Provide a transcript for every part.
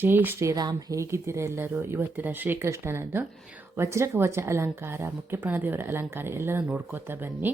ಜೈ ಶ್ರೀರಾಮ್, ಹೇಗಿದ್ದೀರ ಎಲ್ಲರೂ? ಇವತ್ತಿನ ಶ್ರೀಕೃಷ್ಣನದ್ದು ವಜ್ರಕವಚ ಅಲಂಕಾರ, ಮುಖ್ಯ ಪ್ರಾಣದೇವರ ಅಲಂಕಾರ, ಎಲ್ಲರೂ ನೋಡ್ಕೋತಾ ಬನ್ನಿ.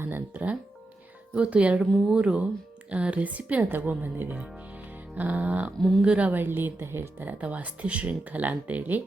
ಆನಂತರ ಇವತ್ತು ಎರಡು ಮೂರು ರೆಸಿಪಿನ ತಗೊಂಬಂದಿದ್ದೀನಿ. ಮುಂಗುರವಳ್ಳಿ ಅಂತ ಹೇಳ್ತಾರೆ, ಅಥವಾ ಅಸ್ಥಿ ಶೃಂಖಲ ಅಂತೇಳಿ.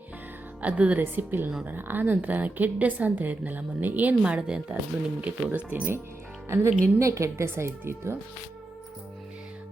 ಅದ್ರದ್ದು ರೆಸಿಪಿಲಿ ನೋಡೋಣ. ಆನಂತರ ಕೆಡ್ಡೆಸ ಅಂತ ಹೇಳಿದ್ನಲ್ಲ ಮೊನ್ನೆ, ಏನು ಮಾಡಿದೆ ಅಂತ ಅದನ್ನು ನಿಮಗೆ ತೋರಿಸ್ತೀನಿ. ಅಂದರೆ ನಿನ್ನೆ ಕೆಡ್ಡೆಸ ಇದ್ದಿದ್ದು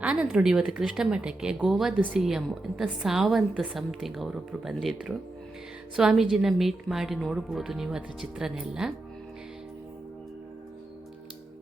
ಆನಂತರ ನೋಡಿ ಇವತ್ತು ಕೃಷ್ಣ ಮಠಕ್ಕೆ ಗೋವಾದ ಸಿ ಎಂ ಅಂತ ಸಾವಂತ ಸಮಥಿಂಗ್ ಅವರೊಬ್ಬರು ಬಂದಿದ್ದರು ಸ್ವಾಮೀಜಿನ ಮೀಟ್ ಮಾಡಿ ನೋಡ್ಬೋದು ನೀವು ಅದರ ಚಿತ್ರನೆಲ್ಲ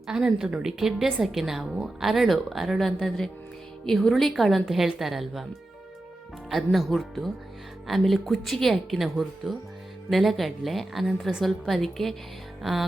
ಆನಂತರ ನೋಡಿ ಕೆಡ್ಡೆಸಕ್ಕೆ ನಾವು ಅರಳು. ಅರಳು ಅಂತಂದರೆ ಈ ಹುರುಳಿಕಾಳು ಅಂತ ಹೇಳ್ತಾರಲ್ವ? ಅದನ್ನ ಹುರಿದು, ಆಮೇಲೆ ಕುಚ್ಚಿಗೆ ಅಕ್ಕಿನ ಹುರಿದು ನೆಲಗಡಲೆ, ಆನಂತರ ಸ್ವಲ್ಪ ಅದಕ್ಕೆ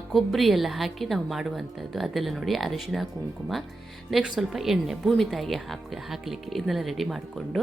ಕೊಬ್ಬರಿ ಎಲ್ಲ ಹಾಕಿ ನಾವು ಮಾಡುವಂಥದ್ದು. ಅದೆಲ್ಲ ನೋಡಿ ಅರಿಶಿನ, ಕುಂಕುಮ ನೆಕ್ಸ್ಟ್ ಸ್ವಲ್ಪ ಎಣ್ಣೆ, ಭೂಮಿ ತಾಯಿಗೆ ಹಾಕಿ, ಹಾಕಲಿಕ್ಕೆ ಇದನ್ನೆಲ್ಲ ರೆಡಿ ಮಾಡಿಕೊಂಡು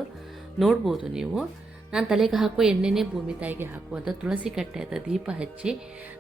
ನೋಡ್ಬೋದು ನೀವು. ನಾನು ತಲೆಗೆ ಹಾಕುವ ಎಣ್ಣೆನೇ ಭೂಮಿ ತಾಯಿಗೆ ಹಾಕುವಂಥ ತುಳಸಿ ಕಟ್ಟೆ ಅಂತ ದೀಪ ಹಚ್ಚಿ,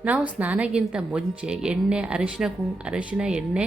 ನಾವು ಸ್ನಾನಗಿಂತ ಮುಂಚೆ ಎಣ್ಣೆ, ಅರಿಶಿನ ಕುಂ, ಅರಿಶಿನ ಎಣ್ಣೆ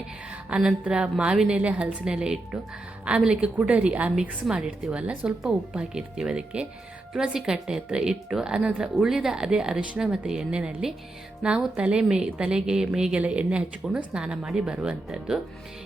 ಆನಂತರ ಮಾವಿನ ಎಲೆ, ಹಲಸಿನ ಎಲೆ ಇಟ್ಟು, ಆಮೇಲೆ ಕುಡರಿ, ಆ ಮಿಕ್ಸ್ ಮಾಡಿರ್ತೀವಲ್ಲ, ಸ್ವಲ್ಪ ಉಪ್ಪು ಹಾಕಿರ್ತೀವಿ ಅದಕ್ಕೆ ತುಳಸಿ ಕಟ್ಟೆ ಹತ್ರ ಇಟ್ಟು ಆನಂತರ ಉಳಿದ ಅದೇ ಅರಿಶಿನ ಮತ್ತು ಎಣ್ಣೆಯಲ್ಲಿ ನಾವು ತಲೆ ಮೇ, ತಲೆಗೆ ಮೇಗೆಲ್ಲ ಎಣ್ಣೆ ಹಚ್ಚಿಕೊಂಡು ಸ್ನಾನ ಮಾಡಿ ಬರುವಂಥದ್ದು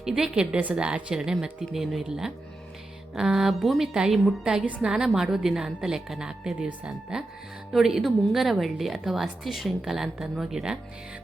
ಇದೇ ಕೆಡ್ಡೆಸದ ಆಚರಣೆ ಮತ್ತಿನ್ನೇನೂ ಇಲ್ಲ. ಭೂಮಿ ತಾಯಿ ಮುಟ್ಟಾಗಿ ಸ್ನಾನ ಮಾಡೋ ದಿನ ಅಂತ ಲೆಕ್ಕ ನಾಲ್ಕನೇ ದಿವಸ ಅಂತ ನೋಡಿ, ಇದು ಮುಂಗರವಳ್ಳಿ ಅಥವಾ ಅಸ್ಥಿ ಶೃಂಖಲ ಅಂತ ಅನ್ನೋ ಗಿಡ.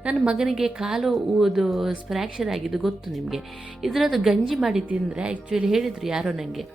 ನನ್ನ ಮಗನಿಗೆ ಕಾಲು ಊದು ಫ್ರ್ಯಾಕ್ಚರ್ ಆಗಿದ್ದು ಗೊತ್ತು ನಿಮಗೆ. ಇದರದ್ದು ಗಂಜಿ ಮಾಡಿ ತಿಂದರೆ ಆ್ಯಕ್ಚುಲಿ ಹೇಳಿದರು ಯಾರೋ ನನಗೆ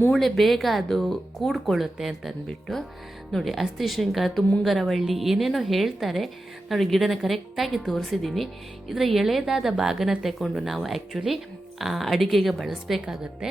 ಮೂಳೆ ಬೇಗ ಅದು ಕೂಡ್ಕೊಳ್ಳುತ್ತೆ ಅಂತ ಅಂದ್ಬಿಟ್ಟು. ನೋಡಿ, ಅಸ್ಥಿ ಶೃಂಖಲ ಮುಂಗರವಳ್ಳಿ ಏನೇನೋ ಹೇಳ್ತಾರೆ. ನೋಡಿ, ಗಿಡನ ಕರೆಕ್ಟಾಗಿ ತೋರಿಸಿದ್ದೀನಿ. ಇದರ ಎಳೆದಾದ ಭಾಗನ ತಗೊಂಡು ನಾವು ಆ್ಯಕ್ಚುಲಿ ಅಡುಗೆಗೆ ಬಳಸಬೇಕಾಗತ್ತೆ.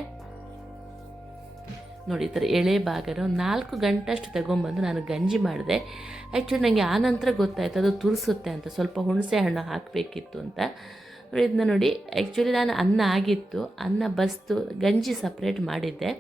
ನೋಡಿ ಈ ಥರ ಎಳೆ ಒಂದು ನಾಲ್ಕು ಗಂಟಷ್ಟು ತಗೊಂಬಂದು ನಾನು ಗಂಜಿ ಮಾಡಿದೆ. ಆ್ಯಕ್ಚುಲಿ ನನಗೆ ಆನಂತರ ಗೊತ್ತಾಯ್ತು, ಅದು ತುರಿಸುತ್ತೆ ಅಂತ, ಸ್ವಲ್ಪ ಹುಣಸೆ ಹಣ್ಣು ಹಾಕಬೇಕಿತ್ತು ಅಂತ. ಇದನ್ನ ನೋಡಿ ಆ್ಯಕ್ಚುಲಿ ನಾನು ಅನ್ನ ಆಗಿತ್ತು, ಅನ್ನ ಬಸ್ತು, ಗಂಜಿ ಸಪ್ರೇಟ್ ಮಾಡಿದ್ದೆ.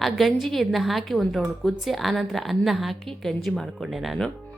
ಆ ಗಂಜಿಗೆ ಇದನ್ನ ಹಾಕಿ ಒಂದು ರೌಂಡ್ ಕುದಿಸಿ ಆನಂತರ ಅನ್ನ ಹಾಕಿ ಗಂಜಿ ಮಾಡಿಕೊಂಡೆ ನಾನು.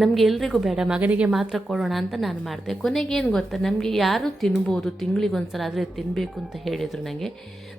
ನಮಗೆ ಎಲ್ರಿಗೂ ಬೇಡ, ಮಗನಿಗೆ ಮಾತ್ರ ಕೊಡೋಣ ಅಂತ ನಾನು ಮಾಡಿದೆ. ಕೊನೆಗೇನು ಗೊತ್ತಾ, ನಮಗೆ ಯಾರು ತಿನ್ಬೋದು, ತಿಂಗಳಿಗೊಂದ್ಸಲ ಆದರೆ ತಿನ್ನಬೇಕು ಅಂತ ಹೇಳಿದರು ನನಗೆ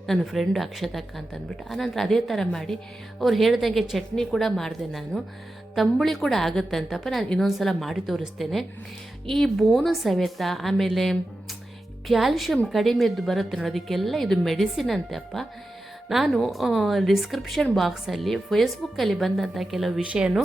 ನನ್ನ ಫ್ರೆಂಡು ಅಕ್ಷತಕ್ಕ ಅಂತ ಅಂದ್ಬಿಟ್ಟು ಆನಂತರ ಅದೇ ಥರ ಮಾಡಿ, ಅವ್ರು ಹೇಳ್ದಂಗೆ ಚಟ್ನಿ ಕೂಡ ಮಾಡಿದೆ ನಾನು. ತಂಬುಳಿ ಕೂಡ ಆಗುತ್ತೆ ಅಂತಪ್ಪ, ನಾನು ಇನ್ನೊಂದು ಸಲ ಮಾಡಿ ತೋರಿಸ್ತೇನೆ. ಈ ಬೋನು ಸವೆತ, ಆಮೇಲೆ ಕ್ಯಾಲ್ಶಿಯಂ ಕಡಿಮೆದ್ದು ಬರುತ್ತೆ ನೋಡೋದಕ್ಕೆಲ್ಲ ಇದು ಮೆಡಿಸಿನ್ ಅಂತೆಪ್ಪ. ನಾನು ಡಿಸ್ಕ್ರಿಪ್ಷನ್ ಬಾಕ್ಸಲ್ಲಿ ಫೇಸ್ಬುಕ್ಕಲ್ಲಿ ಬಂದಂಥ ಕೆಲವು ವಿಷಯನೂ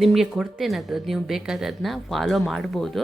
ನಿಮಗೆ ಕೊಡ್ತೇನೆ. ಅದು ನೀವು ಬೇಕಾದ್ರೆ ಅದನ್ನ ಫಾಲೋ ಮಾಡ್ಬೋದು.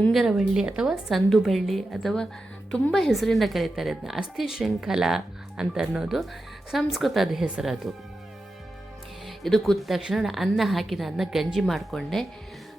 ಉಂಗರವಳ್ಳಿ ಅಥವಾ ಸಂದು ಬಳ್ಳಿ ಅಥವಾ ತುಂಬ ಹೆಸರಿಂದ ಕರೀತಾರೆ ಅದನ್ನ ಅಸ್ಥಿ ಶೃಂಖಲ ಅಂತ ಅನ್ನೋದು ಸಂಸ್ಕೃತದ ಹೆಸರದು ಇದು ಕೂತ ತಕ್ಷಣ ಅನ್ನ ಹಾಕಿ ನಾನು ಗಂಜಿ ಮಾಡಿಕೊಂಡೆ.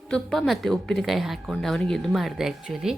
ತುಪ್ಪ ಮತ್ತು ಉಪ್ಪಿನಕಾಯಿ ಹಾಕ್ಕೊಂಡು ಅವನಿಗೆ ಇದು ಮಾಡಿದೆ ಆ್ಯಕ್ಚುಲಿ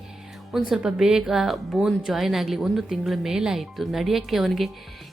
ಒಂದು ಸ್ವಲ್ಪ ಬೇಗ ಬೋನ್ ಜಾಯಿನ್ ಆಗಲಿ, ಒಂದು ತಿಂಗಳು ಮೇಲಾಯಿತು. ನಡೆಯೋಕ್ಕೆ ಅವನಿಗೆ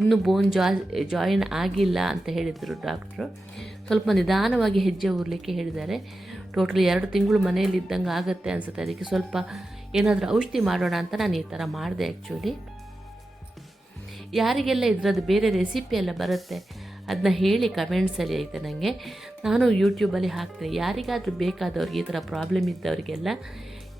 ಇನ್ನೂ ಬೋನ್ ಜಾ ಜಾಯಿನ್ ಆಗಿಲ್ಲ ಅಂತ ಹೇಳಿದರು ಡಾಕ್ಟ್ರು ಸ್ವಲ್ಪ ನಿಧಾನವಾಗಿ ಹೆಜ್ಜೆ ಊರಲಿಕ್ಕೆ ಹೇಳಿದ್ದಾರೆ. ಟೋಟಲಿ ಎರಡು ತಿಂಗಳು ಮನೆಯಲ್ಲಿ ಇದ್ದಂಗೆ ಆಗುತ್ತೆ ಅನಿಸುತ್ತೆ. ಅದಕ್ಕೆ ಸ್ವಲ್ಪ ಏನಾದರೂ ಔಷಧಿ ಮಾಡೋಣ ಅಂತ ನಾನು ಈ ಥರ ಮಾಡಿದೆ ಆ್ಯಕ್ಚುಲಿ ಯಾರಿಗೆಲ್ಲ ಇದರದ್ದು ಬೇರೆ ರೆಸಿಪಿ ಎಲ್ಲ ಬರುತ್ತೆ ಅದನ್ನ ಹೇಳಿ ಕಮೆಂಟ್ಸಲ್ಲಿ ಐತೆ ನನಗೆ ನಾನು ಯೂಟ್ಯೂಬಲ್ಲಿ ಹಾಕ್ತೀನಿ. ಯಾರಿಗಾದರೂ ಬೇಕಾದವ್ರಿಗೆ ಈ ಥರ ಪ್ರಾಬ್ಲಮ್ ಇದ್ದವರಿಗೆಲ್ಲ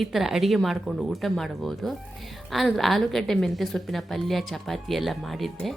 ಈ ಥರ ಅಡುಗೆ ಮಾಡಿಕೊಂಡು ಊಟ ಮಾಡ್ಬೋದು ಆನಂತರ ಆಲೂಗಡ್ಡೆ, ಮೆಂತ್ಯ ಸೊಪ್ಪಿನ ಪಲ್ಯ, ಚಪಾತಿ ಎಲ್ಲ ಮಾಡಿದ್ದೆ.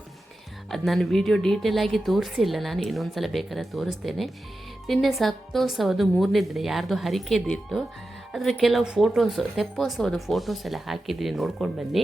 ಅದು ನಾನು ವೀಡಿಯೋ ಡೀಟೇಲಾಗಿ ತೋರಿಸಿಲ್ಲ. ನಾನು ಇನ್ನೊಂದು ಸಲ ಬೇಕಾದ್ರೆ ತೋರಿಸ್ತೇನೆ. ನಿನ್ನೆ ಸಪ್ತೋತ್ಸವದು ಮೂರನೇ ದಿನ. ಯಾರ್ದೋ ಹರಿಕೆದಿತ್ತು ಅದರ ಕೆಲವು ಫೋಟೋಸು ತೆಪ್ಪೋತ್ಸವದ ಫೋಟೋಸ್ ಎಲ್ಲ ಹಾಕಿದ್ದೀನಿ. ನೋಡ್ಕೊಂಡು ಬನ್ನಿ.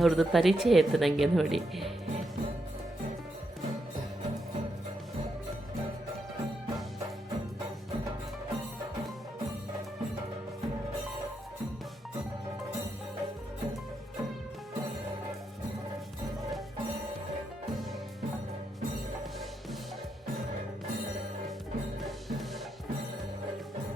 ಅವ್ರದ್ದು ಪರಿಚಯ ಇತ್ತು ನನಗೆ ನೋಡಿ.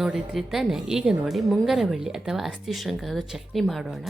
ನೋಡಿದ್ರಿ ತಾನೆ? ಈಗ ನೋಡಿ, ಮುಂಗರವಳ್ಳಿ ಅಥವಾ ಅಸ್ಥಿ ಶೃಂಗದ ಚಟ್ನಿ ಮಾಡೋಣ.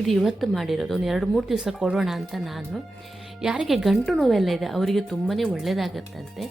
ಇದು ಇವತ್ತು ಮಾಡಿರೋದು. ಒಂದು ಎರಡು ಮೂರು ದಿವಸ ಕೊಡೋಣ ಅಂತ ನಾನು. ಯಾರಿಗೆ ಗಂಟು ನೋವೆಲ್ಲ ಇದೆ, ಅವರಿಗೆ ತುಂಬಾ ಒಳ್ಳೆಯದಾಗತ್ತಂತೆ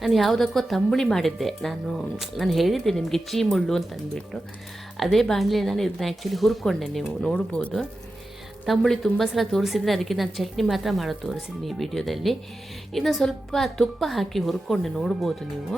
ನಾನು ಯಾವುದಕ್ಕೋ ತಂಬುಳಿ ಮಾಡಿದ್ದೆ. ನಾನು ನಾನು ಹೇಳಿದ್ದೆ ನಿಮಗೆ ಚೀ ಮುಳ್ಳು ಅಂತ ಅಂದ್ಬಿಟ್ಟು. ಅದೇ ಬಾಣಲೆ ನಾನು ಇದನ್ನ ಆ್ಯಕ್ಚುಲಿ ಹುರ್ಕೊಂಡೆ, ನೀವು ನೋಡ್ಬೋದು. ತಂಬುಳಿ ತುಂಬ ಸಲ ತೋರಿಸಿದ್ರೆ ಅದಕ್ಕೆ ನಾನು ಚಟ್ನಿ ಮಾತ್ರ ಮಾಡೋದು ತೋರಿಸಿದ್ದೀನಿ ಈ ವಿಡಿಯೋದಲ್ಲಿ. ಇನ್ನು ಸ್ವಲ್ಪ ತುಪ್ಪ ಹಾಕಿ ಹುರ್ಕೊಂಡೆ ನೋಡ್ಬೋದು ನೀವು.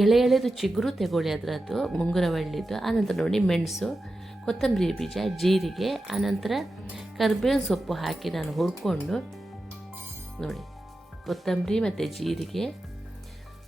ಎಳೆ ಎಳೆದು ಚಿಗುರು ತಗೊಳ್ಳಿ ಅದರದ್ದು ಮುಂಗುರವಳ್ಳಿದ್ದು ಆನಂತರ ನೋಡಿ ಮೆಣಸು, ಕೊತ್ತಂಬರಿ ಬೀಜ, ಜೀರಿಗೆ, ಆನಂತರ ಕರ್ಬೇವಿನ ಸೊಪ್ಪು ಹಾಕಿ ನಾನು ಹುರ್ಕೊಂಡು ನೋಡಿ ಕೊತ್ತಂಬರಿ ಮತ್ತು ಜೀರಿಗೆ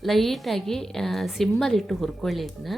ಲೈಟಾಗಿ ಸಿಮ್ಮಲ್ಲಿಟ್ಟು ಹುರ್ಕೊಳ್ಳಿ ಇದನ್ನ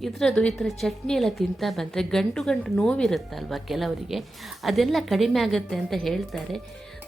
ಇದರದ್ದು ಈ ಥರ ಚಟ್ನಿ ಎಲ್ಲ ತಿಂತಾ ಬಂದರೆ ಗಂಟು ಗಂಟು ನೋವಿರುತ್ತಲ್ವ ಕೆಲವರಿಗೆ? ಅದೆಲ್ಲ ಕಡಿಮೆ ಆಗುತ್ತೆ ಅಂತ ಹೇಳ್ತಾರೆ.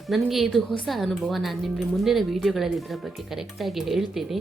ನನಗೆ ಇದು ಹೊಸ ಅನುಭವ. ನಾನು ನಿಮಗೆ ಮುಂದಿನ ವೀಡಿಯೋಗಳಲ್ಲಿ ಇದರ ಬಗ್ಗೆ ಕರೆಕ್ಟಾಗಿ ಹೇಳ್ತೀನಿ.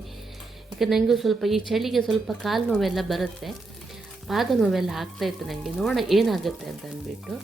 ಯಾಕಂದ್ರೆ ನನಗೂ ಸ್ವಲ್ಪ ಈ ಚಳಿಗೆ ಸ್ವಲ್ಪ ಕಾಲು ನೋವೆಲ್ಲ ಬರುತ್ತೆ. ಪಾದ ನೋವೆಲ್ಲ ಆಗ್ತಾಯಿತ್ತು ನನಗೆ ನೋಡೋಣ ಏನಾಗುತ್ತೆ ಅಂತ ಅಂದ್ಬಿಟ್ಟು.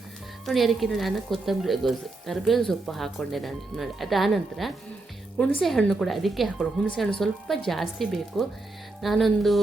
ನೋಡಿ, ಅದಕ್ಕೆ ನಾನು ಕೊತ್ತಂಬರಿ ಕರಿಬೇವಿನ ಸೊಪ್ಪು ಹಾಕ್ಕೊಂಡೆ ನಾನು. ನೋಡಿ, ಅದಾನಂತರ ಹುಣಸೆ ಹಣ್ಣು ಕೂಡ ಅದಕ್ಕೆ ಹಾಕೊಂಡು ಹುಣಸೆ ಹಣ್ಣು ಸ್ವಲ್ಪ ಜಾಸ್ತಿ ಬೇಕು. ನಾನೊಂದು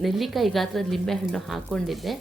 ನೆಲ್ಲಿಕಾಯಿ ಗಾತ್ರದ ಲಿಂಬೆಹಣ್ಣು ಹಾಕ್ಕೊಂಡಿದ್ದೆ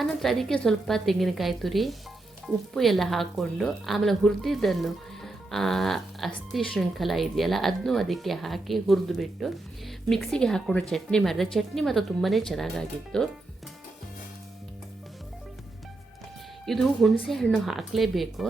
ಆನಂತರ ಅದಕ್ಕೆ ಸ್ವಲ್ಪ ತೆಂಗಿನಕಾಯಿ ತುರಿ, ಉಪ್ಪು ಎಲ್ಲ ಹಾಕ್ಕೊಂಡು, ಆಮೇಲೆ ಹುರಿದಿದ್ದನ್ನು ಅಸ್ಥಿ ಶೃಂಖಲ ಇದೆಯಲ್ಲ ಅದನ್ನು ಅದಕ್ಕೆ ಹಾಕಿ ಹುರಿದುಬಿಟ್ಟು ಮಿಕ್ಸಿಗೆ ಹಾಕ್ಕೊಂಡು ಚಟ್ನಿ ಮಾಡಿದೆ. ಚಟ್ನಿ ಮಾತ್ರ ತುಂಬಾ ಚೆನ್ನಾಗಾಗಿತ್ತು. ಇದು ಹುಣಸೆ ಹಣ್ಣು ಹಾಕಲೇಬೇಕು.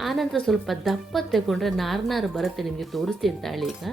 ಆನಂತರ ಸ್ವಲ್ಪ ದಪ್ಪ ತಗೊಂಡ್ರೆ ನಾರ್ನಾರು ನಾರು ಬರುತ್ತೆ, ನಿಮಗೆ ತೋರಿಸ್ತೀನಿ ತಾಳಿ ಈಗ.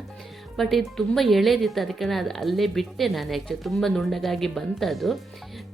ಬಟ್ ಇದು ತುಂಬ ಎಳೆದಿತ್ತು, ಅದಕ್ಕೆ ಅದು ಅಲ್ಲೇ ಬಿಟ್ಟೆ ನಾನು ಆ್ಯಕ್ಚುಲಿ ತುಂಬ ನುಣ್ಣಗಾಗಿ ಬಂತದು.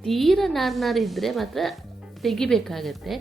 ತೀರ ನಾರ್ನಾರು ನಾರು ಇದ್ದರೆ ಮಾತ್ರ ತೆಗಿಬೇಕಾಗತ್ತೆ.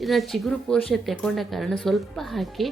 ಇದನ್ನು ಚಿಗುರು ಪೋರ್ಷೆ ತಗೊಂಡ ಕಾರಣ ಸ್ವಲ್ಪ ಹಾಕಿ,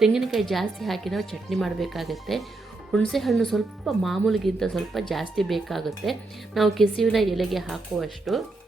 ತೆಂಗಿನಕಾಯಿ ಜಾಸ್ತಿ ಹಾಕಿ ನಾವು ಚಟ್ನಿ ಮಾಡಬೇಕಾಗತ್ತೆ. ಹುಣಸೆ ಹಣ್ಣು ಸ್ವಲ್ಪ ಮಾಮೂಲಿಗಿಂತ ಸ್ವಲ್ಪ ಜಾಸ್ತಿ ಬೇಕಾಗುತ್ತೆ. ನಾವು ಕೆಸುವಿನ ಎಲೆಗೆ ಹಾಕುವಷ್ಟು.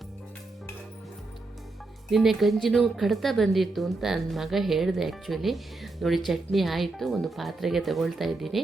ನಿನ್ನೆ ಗಂಜಿನೂ ಕಡ್ತಾ ಬಂದಿತ್ತು ಅಂತ ನನ್ನ ಮಗ ಹೇಳಿದೆ ಆ್ಯಕ್ಚುಲಿ ನೋಡಿ, ಚಟ್ನಿ ಆಯಿತು, ಒಂದು ಪಾತ್ರೆಗೆ ತಗೊಳ್ತಾ ಇದ್ದೀನಿ.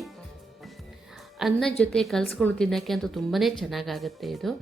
ಅನ್ನ ಜೊತೆ ಕಲಿಸ್ಕೊಂಡು ತಿನ್ನೋಕ್ಕೆ ಅಂತೂ ತುಂಬಾ ಚೆನ್ನಾಗಾಗುತ್ತೆ ಇದು.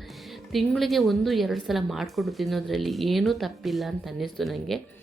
ತಿಂಗಳಿಗೆ ಒಂದು, ಎರಡು ಸಲ ಮಾಡಿಕೊಂಡು ತಿನ್ನೋದ್ರಲ್ಲಿ ಏನೂ ತಪ್ಪಿಲ್ಲ ಅಂತ ಅನ್ನಿಸ್ತು ನನಗೆ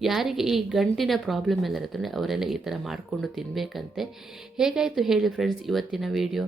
ಯಾರಿಗೆ ಈ ಗಂಟಿನ ಪ್ರಾಬ್ಲಮ್ ಎಲ್ಲ ಇರುತ್ತೆ ಅವರೆಲ್ಲ ಈ ಥರ ಮಾಡಿಕೊಂಡು ತಿನ್ನಬೇಕಂತೆ ಹೇಗಾಯಿತು ಹೇಳಿ ಫ್ರೆಂಡ್ಸ್ ಇವತ್ತಿನ ವಿಡಿಯೋ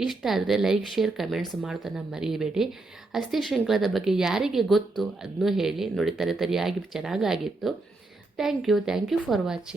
ಇಷ್ಟ ಆದರೆ ಲೈಕ್ ಶೇರ್ ಕಮೆಂಟ್ಸ್ ಮಾಡೋದನ್ನು ಮರಿಬೇಡಿ. ಅಸ್ಥಿ ಶೃಂಖಲದ ಬಗ್ಗೆ ಯಾರಿಗೆ ಗೊತ್ತು ಅದನ್ನೂ ಹೇಳಿ. ನೋಡಿ ತರೆ ತರಿಯಾಗಿ ಚೆನ್ನಾಗಾಗಿತ್ತು. Thank you thank you for watching